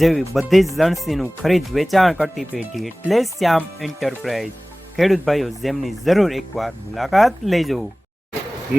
જેવી બધી જ લણસીનું ખરીદ વેચાણ કરતી પેઢી એટલે શ્યામ એન્ટરપ્રાઇઝ. ખેડૂત ભાઈઓ જેમની જરૂર એકવાર મુલાકાત લેજો.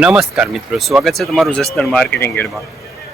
નમસ્કાર મિત્રો સ્વાગત છે તમારું જસદણ માર્કેટિંગ એડમાં.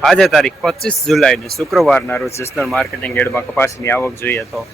આજે તારીખ પચીસ જુલાઈને શુક્રવારના રોજ જસદણ માર્કેટિંગ એડમાં કપાસની આવક જોઈએ તો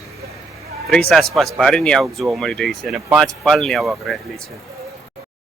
ત્રીસ આસપાસ ભારેની આવક જોવા મળી રહી છે અને પાંચ પાલની આવક રહેલી છે.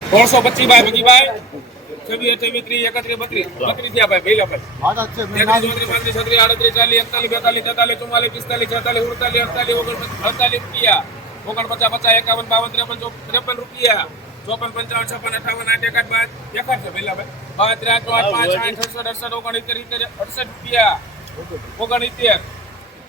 સોળસો પચીસ ભાઈ છવ્વીસ અઠ્યાવીસ ત્રીસ એકત્રીસ બત્રીસ. બત્રીસ થયા ભાઈ પહેલા ભાઈ. તેત્રીસ પાંત્રીસ છત્રીસ આડત્રીસ ચાલીસ એકતાલીસ બેતાલીસ તેતાલીસ ચુમ્માલીસ પિસ્તાલીસ છેતાલીસ ઉડતાલીસ અડતાલીસ અડતાલીસ રૂપિયા. ઓગણપચાસ પચાસ એકાવન બાવન ત્રેપન ચો- ત્રેપન રૂપિયા. ચોપન પંચાવન છપ્પન અઠાવન આઠ એકાદ બાદ એકાદ છે પહેલા ભાઈ. બાર ત્રણ આઠ પાંચ સાઠ અડસઠ અડસઠ સિત્તેર અડસઠ રૂપિયા. ઓગણીતેર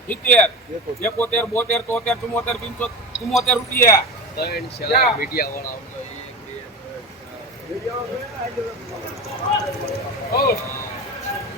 સિત્તેર એકોતેર બોતેર તોતેર ચુમ્મોતેર પિંચોતેર ચુમ્મોતેર રૂપિયા. ત્રણ મીડિયા વાળા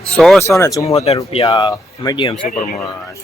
સોળસો ને ચુમ્મોતેર રૂપિયા મીડિયમ સુપરમાં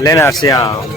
લેનાર શ્યામ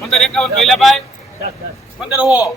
પંદર એકાવન ભૈલાભાઈ. પંદર હો.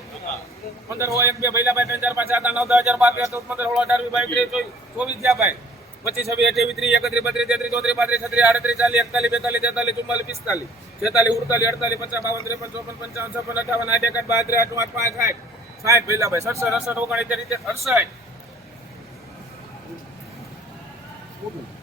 પંદર હો, એક બે ભૈલાભાઈ, ત્રણ પાંચ આઠ, નવ, દસ હજાર બાર, તેર, ચૌદ, પંદર, સોળ, અઢાર, વીસ, બાવીસ ચોવીસ ગયા ભાઈ. પચીસ, છવ્વીસ, અઠ્યાવીસ ત્રીસ એકત્રીસ, બત્રીસ, તેત્રીસ, ચોત્રીસ, પાંત્રીસ, છત્રીસ, આડત્રીસ, ચાલીસ, એકતાલીસ, બેતાલીસ, તેતાલીસ, ચુમ્માલીસ, પિસ્તાલીસ, છેતાલીસ, ઉડતાલીસ, અડતાલીસ, પચાસ, બાવન, ત્રેપન, ચોપન, પંચાવન, છપ્પન, અઠાવન, આઠ એકાદ ત્રેસ આઠ આઠ, પાંચ, સાઠ સાઠ, ભૈલાભાઈ, સડસઠ, અડસઠ ઓગણીસ અડસઠ.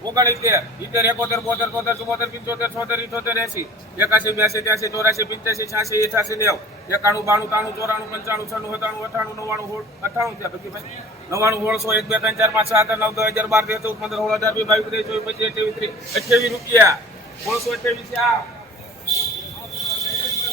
ઓગણીતેર ઇતેર એકોતેર બોતેર તોતેર ચુમ્મોતેર પંચોતેર છોતેર ઇઠોતેર એસી એકાસી બ્યાસી ત્યાસી ચોરાસી પંચ્યાસી છ્યાસી એછાસી નેવું એકાણું બાણું તાણું ચોરાણું પંચાણું છનું સત્તાણું અઠાણું નવ્વાણું અઠાણું થયા પછી ભાઈ નવ્વાણું સોળસો એક બે ત્રણ ચાર પાંચ સાત નવ દસ હજાર બાર તેર ચૌદ પંદર સોળ હજાર બે બાવીસ ત્રીસ ચોવીસ પચીસ અઠ્યાવીસ ત્રીસ અઠ્યાવીસ રૂપિયા સોળસો અઠ્યાવીસ આ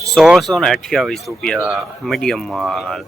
સોળસો ને અઠ્યાવીસ રૂપિયા મીડિયમ માલ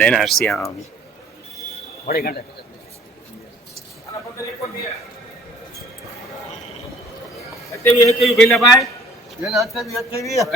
લેનાર શ્યામ. મળી ઘંટે અને પંદર એકોતેર અઠ્યાવીસ અઠ્યાવીસ. ભૈલા ભાઈ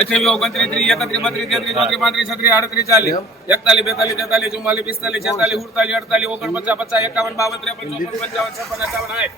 અઠ્યાવીસ ઓગણત્રીસ ત્રીસ એકત્રીસ બત્રીસ તેત્રીસ ચોત્રીસ પાંત્રીસ છત્રીસ આડત્રીસ ચાલીસ. એકતાલીસ બેતાલીસ તેતાલીસ ચુમ્માલીસ પિસ્તાલીસ છેતાલીસ ઉડતાલીસ અડતાલીસ ઓગણપચાસ પચાસ એકાવન બાવન ત્રેપન ચોપન પંચાવન છપ્પન અઠાવન સાઠ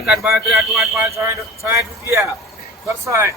એકાદ બાર ત્રણ આઠ આઠ પાંચ સાઠ સાઠ રૂપિયા. સડસઠ.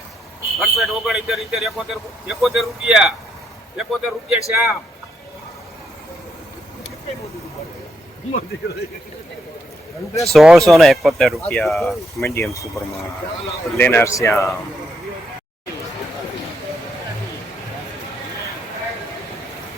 અડસઠ ઓગણીતેર એકોતેર એકોતેર રૂપિયા. એકોતેર રૂપિયા શ્યામ. સોળસો ને એકોતેર રૂપિયા મીડિયમ સુપરમાં લેનાર શ્યામ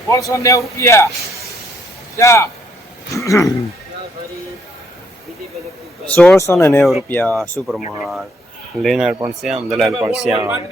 સોળસો નેવું રૂપિયા. શ્યામ સોળસો ને નેવું રૂપિયા સુપરમાં લેનાર પણ શ્યામ દલાલ પણ શ્યામ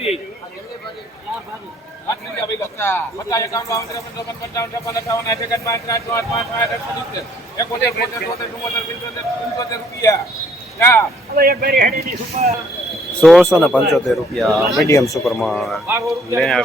સોળસો ને પંચોતેર રૂપિયા મીડિયમ સુપરમાં લેનાર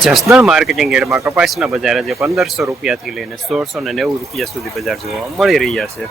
જસદણ માર્કેટિંગ એડમાં કપાસના બજાર આજે પંદરસો રૂપિયાથી લઈને સોળસો ને નેવું રૂપિયા સુધી બજાર જોવા મળી રહ્યા છે.